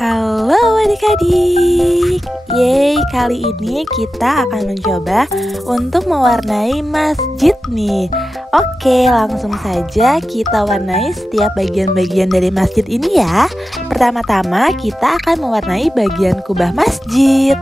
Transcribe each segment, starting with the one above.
adik-adik. Yeay, kali ini kita akan mencoba untuk mewarnai masjid nih. Oke, langsung saja kita warnai setiap bagian-bagian dari masjid ini ya. Pertama-tama kita akan mewarnai bagian kubah masjid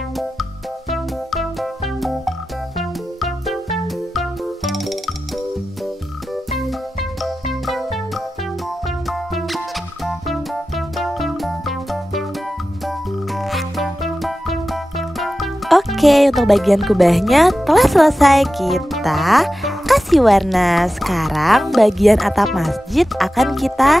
Oke, untuk bagian kubahnya telah selesai kita kasih warna. Sekarang bagian atap masjid akan kita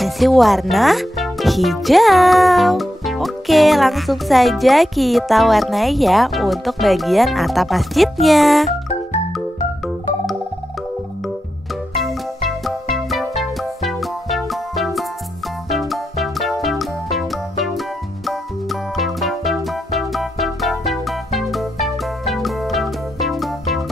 kasih warna hijau. Oke, langsung saja kita warnai ya untuk bagian atap masjidnya.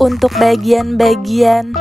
Untuk bagian-bagian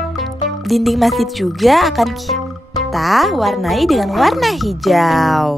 dinding masjid juga akan kita warnai dengan warna hijau.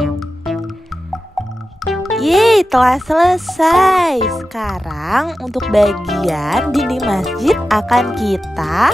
Yeay, telah selesai. Sekarang untuk bagian dinding masjid akan kita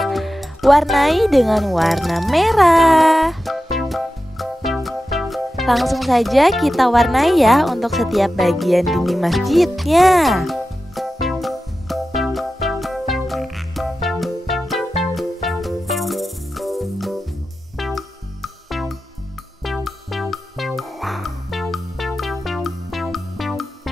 warnai dengan warna merah. Langsung saja kita warnai ya untuk setiap bagian dinding masjidnya.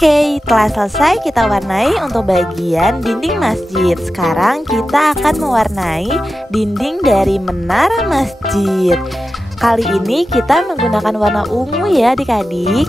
Oke, telah selesai kita warnai untuk bagian dinding masjid. Sekarang kita akan mewarnai dinding dari menara masjid. Kali ini kita menggunakan warna ungu ya adik-adik.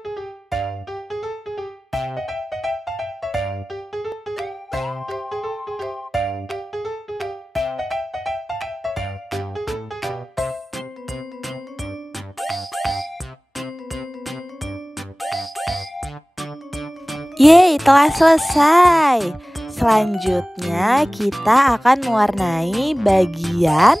Yeay, telah selesai. Selanjutnya kita akan mewarnai bagian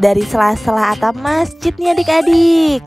dari sela-sela atap masjid nih adik-adik.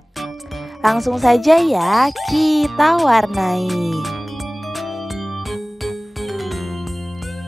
Langsung saja ya kita warnai.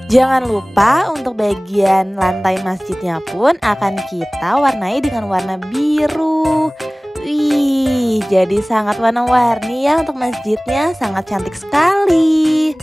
Jangan lupa untuk bagian lantai masjidnya pun akan kita warnai dengan warna biru. Wih, jadi sangat warna-warni ya untuk masjidnya, sangat cantik sekali.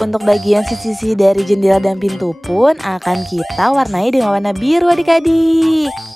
Untuk bagian sisi-sisi dari jendela dan pintu pun akan kita warnai dengan warna biru adik-adik.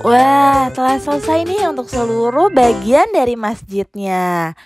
Wah, telah selesai nih untuk seluruh bagian dari masjidnya.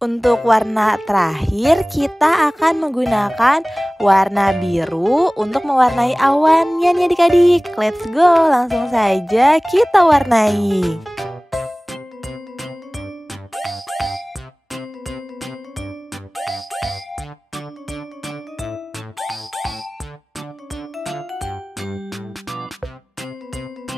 Untuk warna terakhir, kita akan menggunakan warna biru untuk mewarnai awannya nih adik-adik. Let's go, langsung saja kita warnai.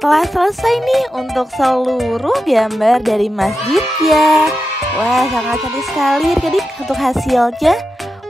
Telah selesai nih untuk seluruh gambar dari masjid ya. Wah, sangat cantik sekali adik-adik untuk hasilnya.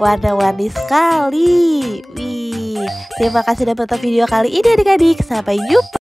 Warna-warni sekali. Wih, terima kasih sudah menonton video kali ini adik-adik. Sampai jumpa.